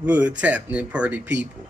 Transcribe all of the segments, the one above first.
What's happening, party people?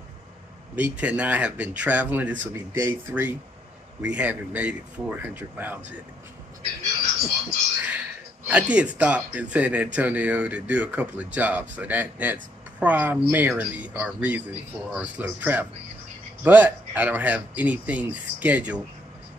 Meek and I have been traveling. This will be day three. We haven't made it 400 miles yet. I did stop in San Antonio to do a couple of jobs, so that that's primarily our reason for our slow traveling. But I don't have anything scheduled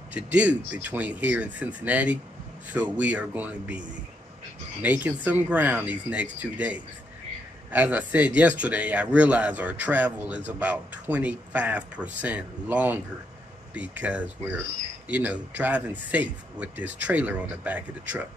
to do between here and Cincinnati, so we are going to be making some ground these next two days as I said yesterday, I realize our travel is about 25% longer because we're, you know, driving safe with this trailer on the back of the truck.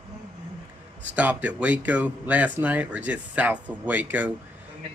Stopped at Waco last night or just south of Waco.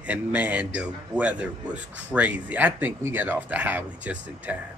And man, the weather was crazy. I think we got off the highway just in time.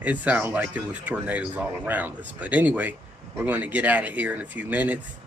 It sounded like there was tornadoes all around us. But anyway, we're going to get out of here in a few minutes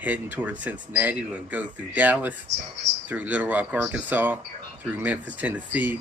heading towards Cincinnati. We'll go through Dallas, through Little Rock, Arkansas, through Memphis, Tennessee,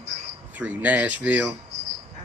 through Nashville,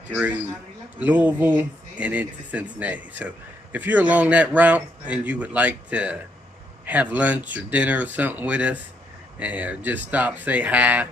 through Louisville, and into Cincinnati. So if you're along that route and you would like to have lunch or dinner or something with us, and just stop, say hi,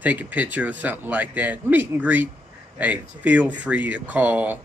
take a picture or something like that, meet and greet, hey, feel free to call,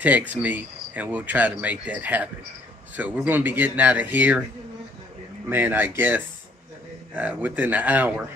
text me, and we'll try to make that happen. So we're going to be getting out of here, man, I guess uh, within an hour.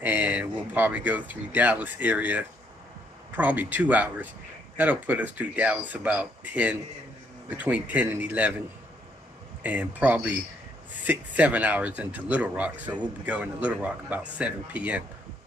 And we'll probably go through Dallas area, probably two hours. That'll put us through Dallas about 10, between 10 and 11. And probably six, seven hours into Little Rock. So we'll be going to Little Rock about 7 p.m.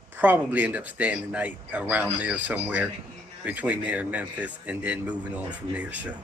Probably end up staying the night around there somewhere between there and Memphis and then moving on from there. So.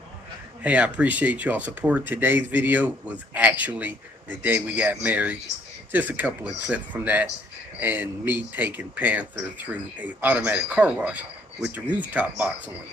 Hey, I appreciate y'all support. Today's video was actually the day we got married. Just a couple of clips from that and me taking Panther through a automatic car wash with the rooftop box on.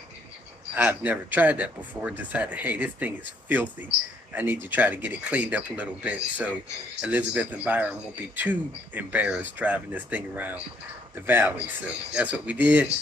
I've never tried that before. Decided, hey, this thing is filthy. I need to try to get it cleaned up a little bit so Elizabeth and Byron won't be too embarrassed driving this thing around the valley. So that's what we did.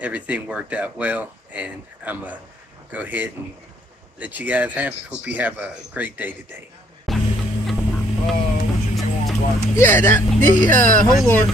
Everything worked out well, and I'm going to go ahead and let you guys have. Hope you have a great day today. Uh, yeah, that the uh, hold on.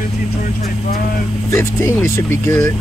15, 15 it should be good.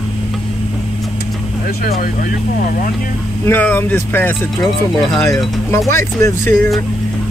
Are, are you from around here? No, I'm just passing through from Ohio. My wife lives here,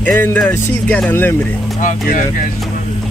and uh, she's got unlimited. Okay, you know? okay.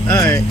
All right.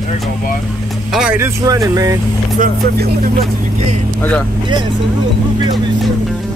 There you go, boss. All right, it's running, man. For, for filming as much as you can. Okay. Yeah, so we'll, we'll be able to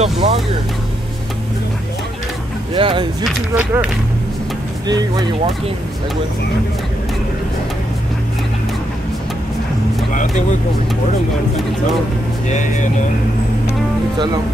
a vlogger. Yeah, his YouTube right there. See when you're walking, like with. I don't think we can record him though. No. Yeah, yeah, no. You tell him.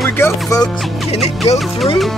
Here we go, folks. Can it go through?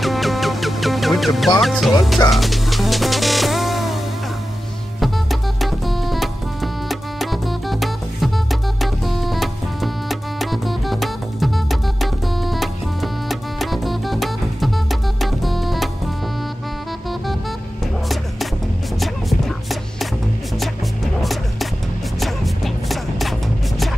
With the box on top.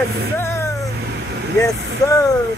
Yes, sir. Yes, sir.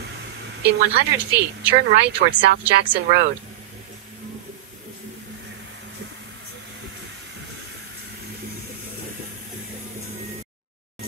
In 100 feet, turn right toward South Jackson Road.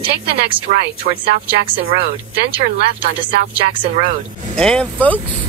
Take the next right toward South Jackson Road, then turn left onto South Jackson Road. And folks,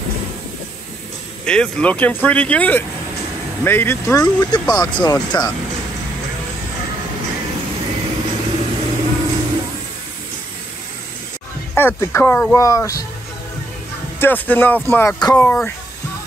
it's looking pretty good. Made it through with the box on top. At the car wash, dusting off my car.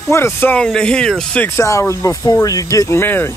What a song to hear six hours before you getting married.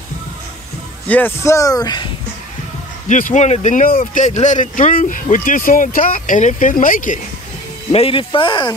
Yes, sir. Just wanted to know if they'd let it through with this on top and if it make it. Made it fine.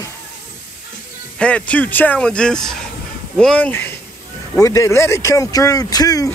Had two challenges. One, would they let it come through? Two,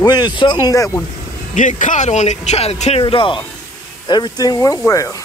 would it something that would get caught on it try to tear it off? Everything went well.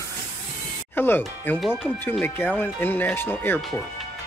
Hello, and welcome to McAllen International Airport,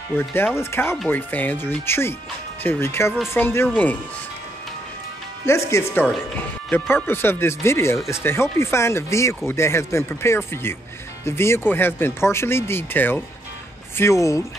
where Dallas Cowboy fans retreat to recover from their wounds. Let's get started. The purpose of this video is to help you find a vehicle that has been prepared for you. The vehicle has been partially detailed, fueled,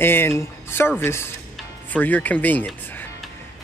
and serviced for your convenience.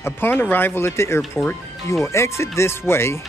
Upon arrival at the airport, you will exit this way,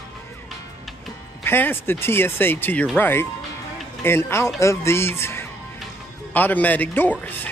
past the TSA to your right, and out of these automatic doors.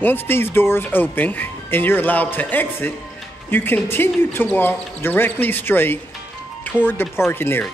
Once these doors open and you're allowed to exit, you continue to walk directly straight toward the parking area.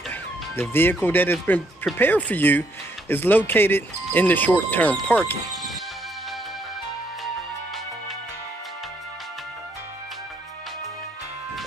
The vehicle that has been prepared for you is located in the short-term parking.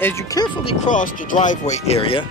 As you carefully cross the driveway area,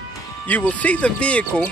you will see the vehicle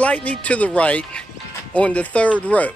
slightly to the right on the third row.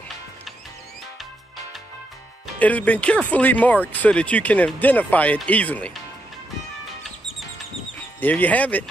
It has been carefully marked so that you can identify it easily. There you have it.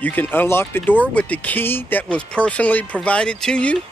You can unlock the door with the key that was personally provided to you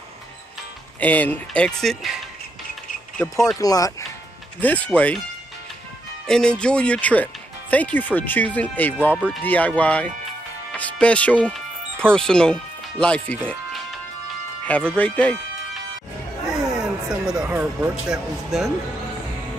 and exit the parking lot this way and enjoy your trip. Thank you for choosing a Robert DIY special personal life event. Have a great day. And some of the hard work that was done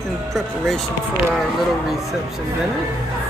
in preparation for our little reception dinner.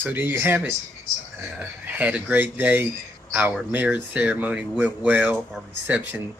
So there you have it. Uh, had a great day. Our marriage ceremony went well. Our reception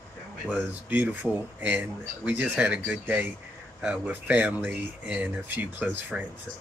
was beautiful, and we just had a good day uh, with family and a few close friends. So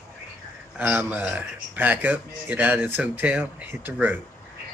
I'm uh, pack up, get out of this hotel, hit the road.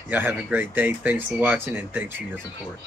Y'all have a great day. Thanks for watching, and thanks for your support.